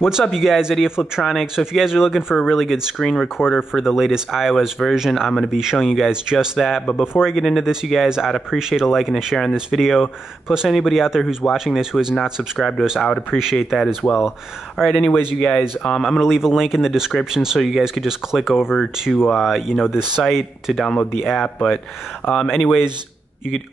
What's up, you guys? Eddie of Fliptroniks. So, if you guys are looking for a really good screen recorder for the latest iOS version, I'm going to be showing you guys just that. But before I get into this, you guys, I'd appreciate a like and a share on this video. Plus, anybody out there who's watching this who is not subscribed to us, I would appreciate that as well. All right, anyways, you guys, um, I'm going to leave a link in the description so you guys could just click over to, uh, you know, this site to download the app. But, um, anyways, you could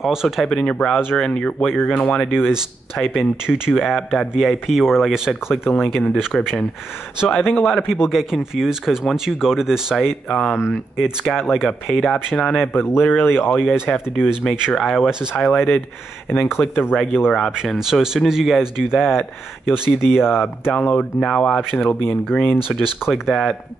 also type it in your browser, and what you're going to want to do is type in tutuapp.vip, or like I said, click the link in the description. So I think a lot of people get confused because once you go to this site, um, it's got like a paid option on it, but literally all you guys have to do is make sure iOS is highlighted, and then click the regular option. So as soon as you guys do that, you'll see the uh, download now option that'll be in green. So just click that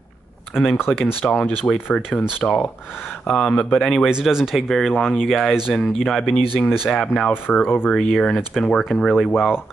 and then click install and just wait for it to install. Um, but anyways, it doesn't take very long, you guys. And you know, I've been using this app now for over a year, and it's been working really well.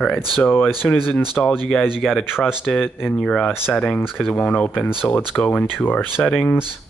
All right, so as soon as it installs, you guys, you got to trust it in your uh, settings because it won't open. So let's go into our settings,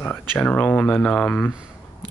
uh, general, and then um,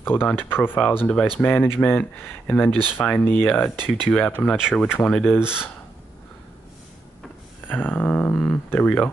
go down to profiles and device management, and then just find the uh, Tutu app. I'm not sure which one it is. Um, there we go.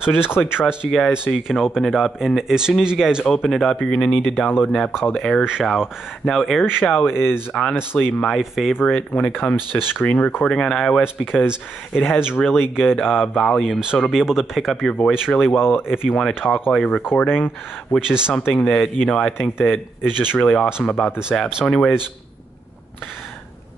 So just click trust you guys so you can open it up. And as soon as you guys open it up, you're going to need to download an app called AirShou. Now, AirShou is honestly my favorite when it comes to screen recording on iOS because it has really good uh, volume. So it'll be able to pick up your voice really well if you want to talk while you're recording, which is something that, you know, I think that is just really awesome about this app. So anyways,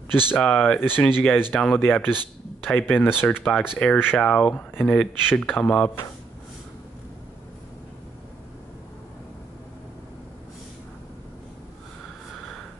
just uh, as soon as you guys download the app, just type in the search box AirShou and it should come up.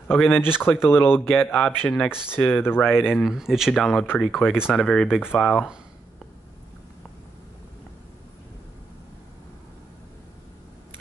Okay, and then just click the little get option next to the right and it should download pretty quick. It's not a very big file.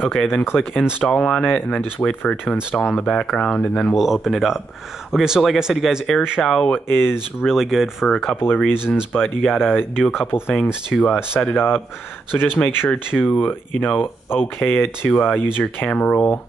Okay, then click install on it and then just wait for it to install in the background and then we'll open it up. Okay, so like I said, you guys, AirShou is really good for a couple of reasons, but you gotta do a couple things to uh, set it up. So just make sure to, you know, okay it to uh, use your camera roll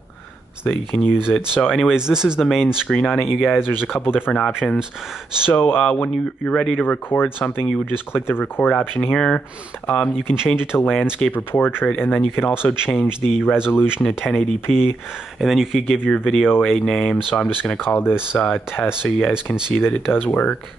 so that you can use it. So anyways, this is the main screen on it, you guys. There's a couple different options. So uh, when you, you're ready to record something, you would just click the record option here. Um, you can change it to landscape or portrait, and then you can also change the resolution to 1080p, and then you could give your video a name. So I'm just going to call this uh, test so you guys can see that it does work.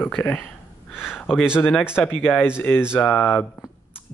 Okay. Okay, so the next step, you guys, is uh,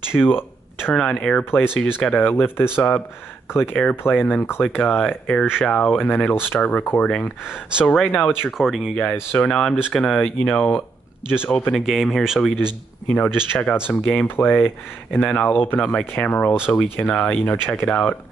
to turn on AirPlay. So you just got to lift this up, click AirPlay, and then click uh, AirShou, and then it'll start recording. So right now it's recording, you guys. So now I'm just gonna, you know, just open a game here so we just, you know, just check out some gameplay, and then I'll open up my camera roll so we can, uh, you know, check it out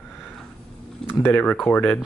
that it recorded.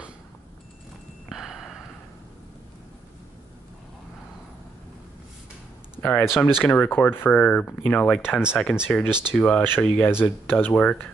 All right, so I'm just going to record for, you know, like 10 seconds here just to uh, show you guys it does work.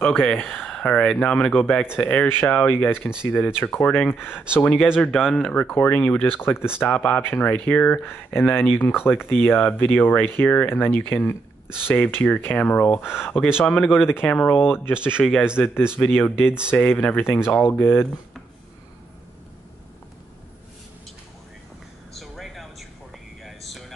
Okay, all right, now I'm gonna go back to AirShou. You guys can see that it's recording. So when you guys are done recording, you would just click the stop option right here, and then you can click the uh, video right here, and then you can save to your camera roll. Okay, so I'm going to go to the camera roll just to show you guys that this video did save and everything's all good.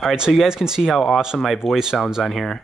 All right, so you guys can see how awesome my voice sounds on here.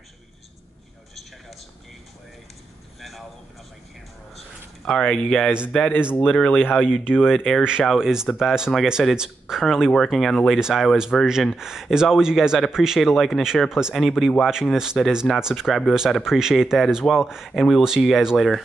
All right, you guys, that is literally how you do it. AirShou is the best. And like I said, it's currently working on the latest iOS version. As always, you guys, I'd appreciate a like and a share. Plus, anybody watching this that has not subscribed to us, I'd appreciate that as well. And we will see you guys later.